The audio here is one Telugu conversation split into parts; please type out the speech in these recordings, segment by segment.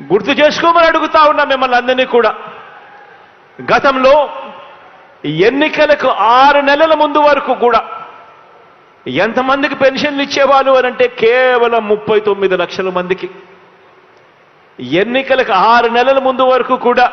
గుర్తు చేసుకోమని అడుగుతా ఉన్నా మిమ్మల్ని అందరినీ కూడా. గతంలో ఎన్నికలకు ఆరు నెలల ముందు వరకు కూడా ఎంతమందికి పెన్షన్లు ఇచ్చేవాళ్ళు అని అంటే కేవలం ముప్పై తొమ్మిది లక్షల మందికి. ఎన్నికలకు ఆరు నెలల ముందు వరకు కూడా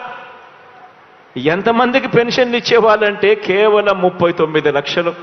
ఎంతమందికి పెన్షన్లు ఇచ్చేవాళ్ళంటే కేవలం ముప్పై తొమ్మిది లక్షలు.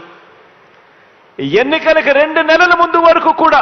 ఎన్నికలకు రెండు నెలల ముందు వరకు కూడా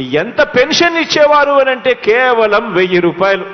ఎంత పెన్షన్ ఇచ్చేవారు అని అంటే కేవలం వెయ్యి రూపాయలు.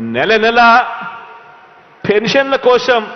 నెల నెల పెన్షన్ల కోసం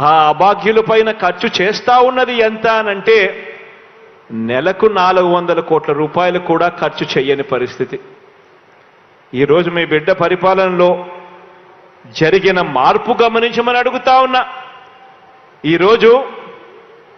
ఆ అభాగ్యుల పైన ఖర్చు చేస్తా ఉన్నది ఎంత అనంటే నెలకు నాలుగు వందల కోట్ల రూపాయలు కూడా ఖర్చు చేయని పరిస్థితి. ఈరోజు మీ బిడ్డ పరిపాలనలో జరిగిన మార్పు గమనించమని అడుగుతా ఉన్నా. ఈరోజు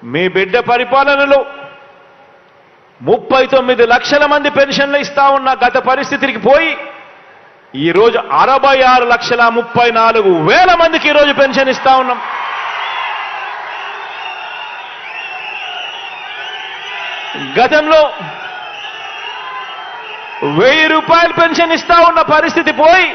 మీ బిడ్డ పరిపాలనలో ముప్పై తొమ్మిది లక్షల మంది పెన్షన్లు ఇస్తా ఉన్న గత పరిస్థితికి పోయి ఈరోజు అరవై ఆరు లక్షల ముప్పై నాలుగు వేల మందికి ఈరోజు పెన్షన్ ఇస్తా ఉన్నాం. గతంలో వెయ్యి రూపాయలు పెన్షన్ ఇస్తా ఉన్న పరిస్థితి పోయి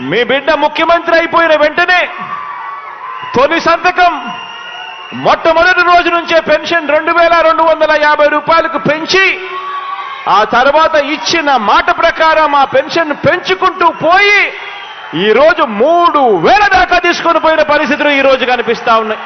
మీ బిడ్డ ముఖ్యమంత్రి అయిపోయిన వెంటనే తొలి సంతకం మొట్టమొదటి రోజు నుంచే పెన్షన్ రెండు వేల రెండు వందల యాభై రూపాయలకు పెంచి ఆ తర్వాత ఇచ్చిన మాట ప్రకారం ఆ పెన్షన్ పెంచుకుంటూ పోయి ఈరోజు మూడు వేల దాకా తీసుకొని పోయిన పరిస్థితులు ఈరోజు కనిపిస్తా ఉన్నాయి.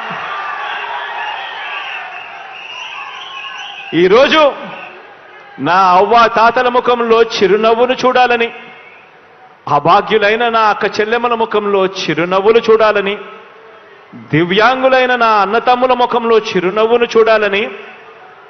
ఈరోజు నా అవ్వ తాతల ముఖంలో చిరునవ్వును చూడాలని అభాగ్యులైన నా అక్క చెల్లెమ్మల ముఖంలో చిరునవ్వులు చూడాలని దివ్యాంగులైన నా అన్నతమ్ముల ముఖంలో చిరునవ్వును చూడాలని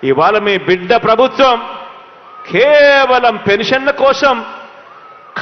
ఇవాళ మీ బిడ్డ ప్రభుత్వం కేవలం పెన్షన్ల కోసం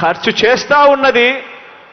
ఖర్చు చేస్తా ఉన్నది.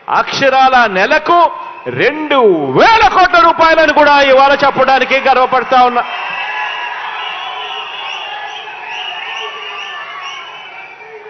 అక్షరాల నెలకు రెండు వేల కోట్ల రూపాయలను కూడా ఇవాళ చెప్పడానికి గర్వపడతా ఉన్నా.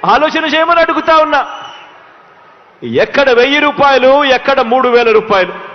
ఆలోచన చేయమని అడుగుతా ఉన్నా. ఎక్కడ వెయ్యి రూపాయలు ఎక్కడ మూడు వేల రూపాయలు.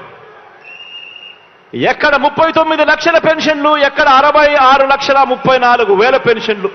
ఎక్కడ ముప్పై తొమ్మిది లక్షల పెన్షన్లు ఎక్కడ అరవై ఆరు లక్షల ముప్పై నాలుగు వేల పెన్షన్లు.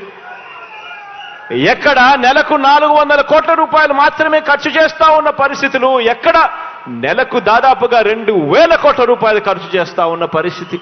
ఎక్కడ నెలకు నాలుగు వందల కోట్ల రూపాయలు మాత్రమే ఖర్చు చేస్తా ఉన్న పరిస్థితులు ఎక్కడ నెలకు దాదాపుగా రెండు వేల కోట్ల రూపాయలు ఖర్చు చేస్తా ఉన్న పరిస్థితి.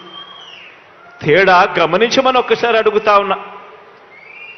తేడా గమనించమని ఒక్కసారి అడుగుతా ఉన్నా.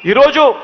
ఈరోజు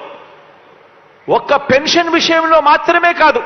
ఒక్క పెన్షన్ విషయంలో మాత్రమే కాదు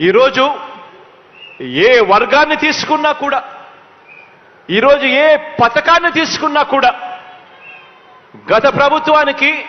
ఈరోజు ఏ వర్గాన్ని తీసుకున్నా కూడా ఈరోజు ఏ పథకాన్ని తీసుకున్నా కూడా గత ప్రభుత్వానికి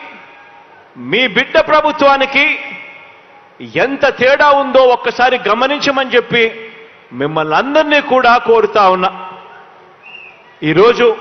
మీ బిడ్డ ప్రభుత్వానికి ఎంత తేడా ఉందో ఒక్కసారి గమనించమని చెప్పి మిమ్మల్ని అందరినీ కూడా కోరుతా ఉన్నా. ఈరోజు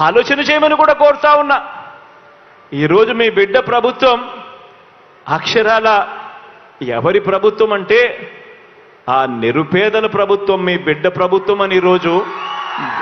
ఆలోచన చేయమని కూడా కోరుతా ఉన్నా. ఈరోజు మీ బిడ్డ ప్రభుత్వం అక్షరాల ఎవరి ప్రభుత్వం అంటే ఆ నిరుపేదల ప్రభుత్వం మీ బిడ్డ ప్రభుత్వం అని ఈరోజు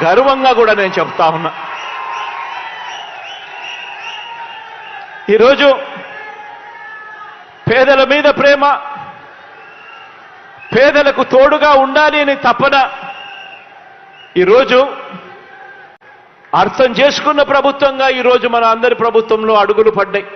గర్వంగా కూడా నేను చెప్తా ఉన్నా. ఈరోజు పేదల మీద ప్రేమ పేదలకు తోడుగా ఉండాలి అని తపన ఈరోజు అర్థం చేసుకున్న ప్రభుత్వంగా ఈరోజు మన అందరి ప్రభుత్వంలో అడుగులు పడ్డాయి.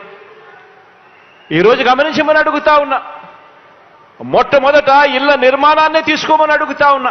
ఈరోజు గమనించమని అడుగుతా ఉన్నా. మొట్టమొదట ఇళ్ళ నిర్మాణాన్ని తీసుకోమని అడుగుతా ఉన్నా.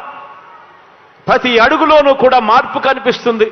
ప్రతి అడుగులోనూ కూడా మార్పు కనిపిస్తుంది.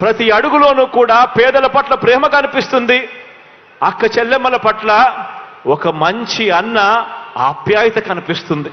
ప్రతి అడుగులోనూ కూడా పేదల పట్ల ప్రేమ కనిపిస్తుంది. అక్క చెల్లెమ్మల పట్ల ఒక మంచి అన్న ఆప్యాయత కనిపిస్తుంది.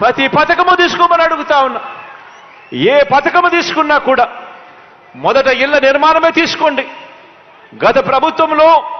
ప్రతి పథకము తీసుకోమని అడుగుతా ఉన్నా. ఏ పథకము తీసుకున్నా కూడా మొదట ఇళ్ళ నిర్మాణమే తీసుకోండి. గత ప్రభుత్వంలో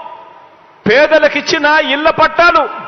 పేదలకిచ్చిన ఇళ్ళ పట్టాలు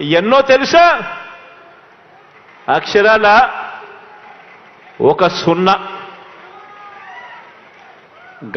ఎన్నో తెలుసా? అక్షరాల ఒక సున్నా.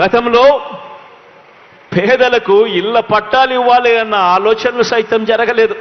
గతంలో పేదలకు ఇళ్ళ పట్టాలు ఇవ్వాలి అన్న ఆలోచనలు సైతం జరగలేదు.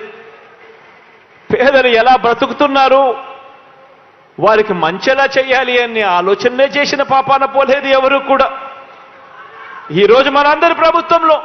పేదలు ఎలా బ్రతుకుతున్నారు? వారికి మంచెలా చేయాలి అనే ఆలోచనే చేసిన పాపాన పోలేదు ఎవరు కూడా. ఈరోజు మనందరి ప్రభుత్వంలో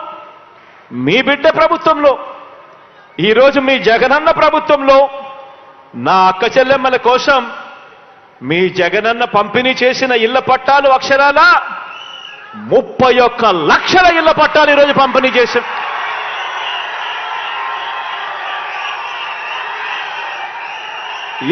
మీ బిడ్డ ప్రభుత్వంలో ఈరోజు మీ జగనన్న ప్రభుత్వంలో నా అక్క చెల్లెమ్మల కోసం మీ జగనన్న పంపిణీ చేసిన ఇళ్ళ పట్టాలు అక్షరాల ముప్పై ఒక్క లక్షల ఇళ్ళ పట్టాలు ఈరోజు పంపిణీ చేశాం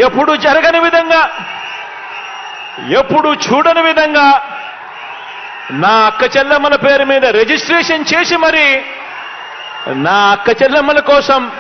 ఎప్పుడు జరగని విధంగా ఎప్పుడు చూడని విధంగా నా అక్క చెల్లెమ్మల పేరు మీద రిజిస్ట్రేషన్ చేసి మరి నా అక్క చెల్లెమ్మల కోసం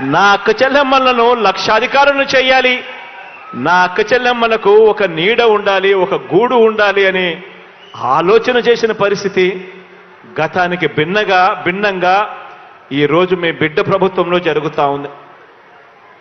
నా అక్క చెల్లెమ్మలను లక్షాధికారులను చేయాలి. నా అక్క చెల్లెమ్మలకు ఒక నీడ ఉండాలి ఒక గూడు ఉండాలి అని ఆలోచన చేసిన పరిస్థితి గతానికి భిన్నగా భిన్నంగా ఈ రోజు మీ బిడ్డ ప్రభుత్వంలో జరుగుతూ ఉంది.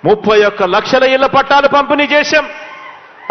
ముప్పై ఒక్క లక్షల ఇళ్ళ పట్టాలు పంపిణీ చేశాం.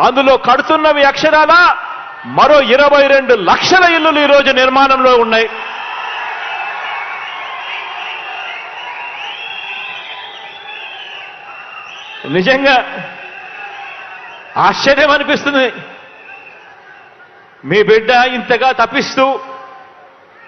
అందులో కడుతున్నవి అక్షరాల మరో ఇరవై రెండు లక్షల ఇల్లులు ఈరోజు నిర్మాణంలో ఉన్నాయి. నిజంగా ఆశ్చర్యం అనిపిస్తుంది. మీ బిడ్డ ఇంతగా తప్పిస్తూ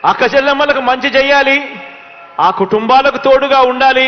అక్క చెల్లెమ్మలకు మంచి చేయాలి ఆ కుటుంబాలకు తోడుగా ఉండాలి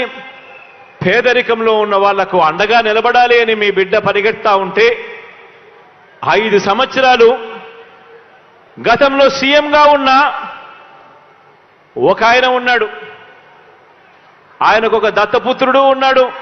పేదరికంలో ఉన్న వాళ్ళకు అండగా నిలబడాలి అని మీ బిడ్డ పరిగెడతా ఉంటే ఐదు సంవత్సరాలు గతంలో సీఎంగా ఉన్న ఒక ఆయన ఉన్నాడు. ఆయనకు ఒక దత్తపుత్రుడు ఉన్నాడు.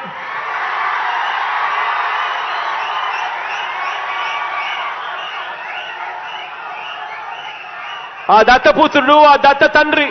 ఆ దత్తపుత్రుడు ఆ దత్త తండ్రి.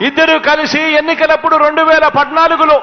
ఇద్దరు కలిసి ఎన్నికలప్పుడు రెండు వేల పద్నాలుగులో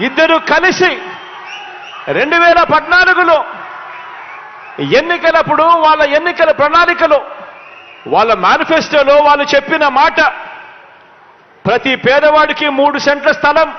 ఇద్దరు కలిసి రెండు వేల పద్నాలుగులో ఎన్నికలప్పుడు వాళ్ళ ఎన్నికల ప్రణాళికలో వాళ్ళ మేనిఫెస్టోలో వాళ్ళు చెప్పిన మాట ప్రతి పేదవాడికి మూడు సెంట్ల స్థలం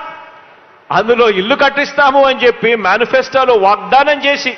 అందులో ఇల్లు కట్టిస్తాము అని చెప్పి మేనిఫెస్టోలో వాగ్దానం చేసి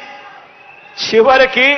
చివరికి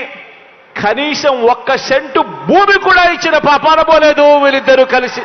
కనీసం ఒక్క సెంటు భూమి కూడా ఇచ్చిన పాపాన పోలేదు వీళ్ళిద్దరూ కలిసి.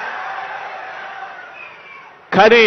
కానీ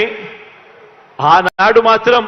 ఆనాడు మాత్రం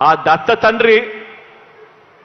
ఆ దత్త తండ్రి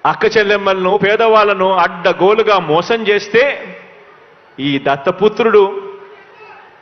అక్క చెల్లెమ్మలను పేదవాళ్ళను అడ్డగోలుగా మోసం చేస్తే ఈ దత్తపుత్రుడు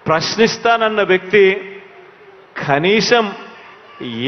ప్రశ్నిస్తానన్న వ్యక్తి కనీసం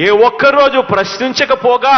ఏ ఒక్కరోజు ప్రశ్నించకపోగా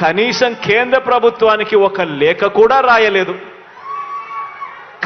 కనీసం కేంద్ర ప్రభుత్వానికి ఒక లేఖ కూడా రాయలేదు.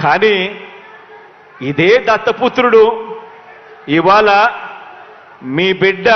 కానీ ఇదే దత్తపుత్రుడు ఇవాళ మీ బిడ్డ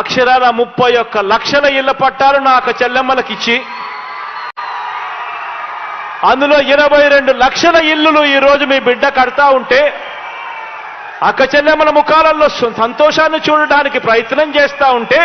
అక్షరాల ముప్పై ఒక్క లక్షల ఇళ్ళ పట్టాలు నాకు చెల్లెమ్మలకిచ్చి అందులో ఇరవై రెండు లక్షల ఇల్లులు ఈరోజు మీ బిడ్డ కడతా ఉంటే అక్క చెల్లెమ్మల ముఖాలలో సంతోషాన్ని చూడడానికి ప్రయత్నం చేస్తా ఉంటే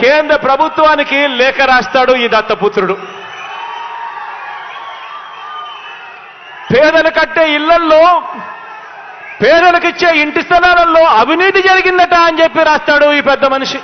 కేంద్ర ప్రభుత్వానికి లేఖ రాస్తాడు ఈ దత్తపుత్రుడు. పేదలు కట్టే ఇళ్ళల్లో పేదలకు ఇచ్చే ఇంటి స్థలాలలో అవినీతి జరిగిందట అని చెప్పి రాస్తాడు ఈ పెద్ద మనిషి.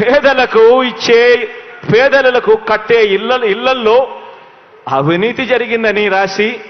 పేదలకు ఇచ్చే పేదలకు కట్టే ఇళ్ళ ఇళ్ళల్లో అవినీతి జరిగిందని రాసి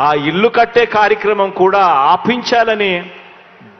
ఆ ఇల్లు కట్టే కార్యక్రమం కూడా ఆపించాలని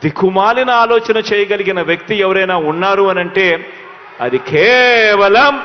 దిక్కుమాలిన ఆలోచన చేయగలిగిన వ్యక్తి ఎవరైనా ఉన్నారు అని అంటే అది కేవలం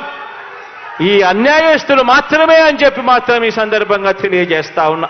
ఈ అన్యాయస్తులు మాత్రమే అని చెప్పి మాత్రం ఈ సందర్భంగా తెలియజేస్తా ఉన్నా.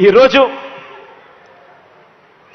ఈరోజు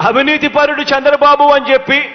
అవినీతి పరుడు చంద్రబాబు అని చెప్పి